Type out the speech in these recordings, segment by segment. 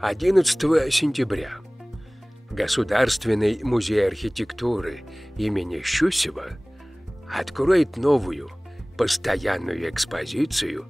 11 сентября Государственный музей архитектуры имени Щусева откроет новую постоянную экспозицию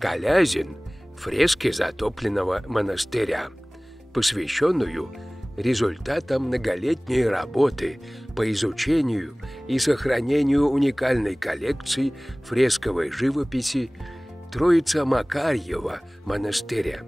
«Калязин. Фрески затопленного монастыря», посвященную результатам многолетней работы по изучению и сохранению уникальной коллекции фресковой живописи Троица Макарьева монастыря.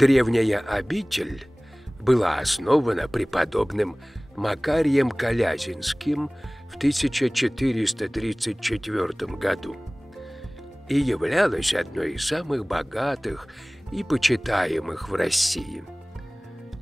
Древняя обитель была основана преподобным Макарием Калязинским в 1434 году и являлась одной из самых богатых и почитаемых в России.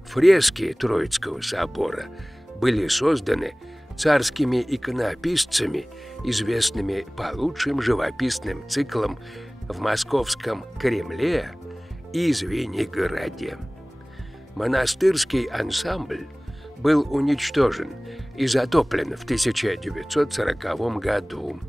Фрески Троицкого собора были созданы царскими иконописцами, известными по лучшим живописным циклам в Московском Кремле и Звенигороде. Монастырский ансамбль был уничтожен и затоплен в 1940 году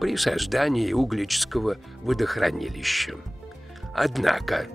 при создании Угличского водохранилища. Однако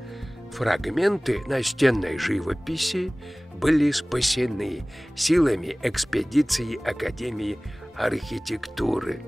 фрагменты настенной живописи были спасены силами экспедиции Академии архитектуры.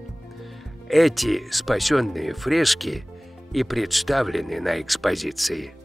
Эти спасенные фрески и представлены на экспозиции.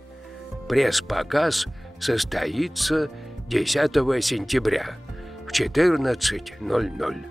Пресс-показ состоится 10 сентября в 14.00.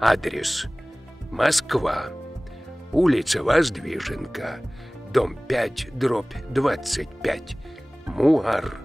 Адрес Москва. Улица Воздвиженка, дом 5, дробь 25, Муар.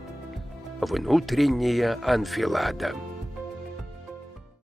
Внутренняя анфилада.